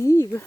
นี้อีกเว้ย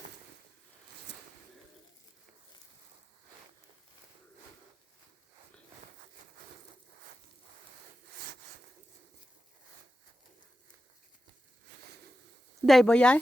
ได้บ่ยาย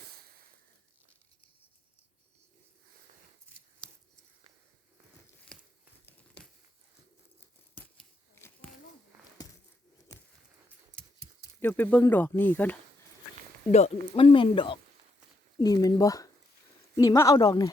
เดี๋ยวไปเบิ่งดอกนี่ก่อนดอกมันแม่นดอก นี่ม่นบ่นี่มาเอาดอกนี่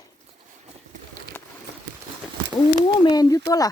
โอ้แมนอยู่ตัวล่ะ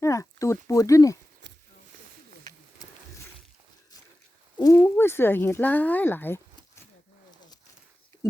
นี่น่ะ ตูดปูดอยู่นี่โอ้เสือเห็ดหลายหลาย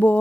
บ่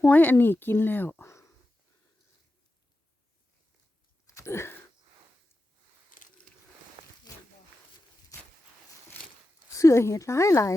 ห้อยอันนี้กินแล้วเสือเห็ดหลายหลาย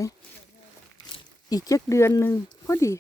อีกเจ็ดเดือนหนึ่งพอดี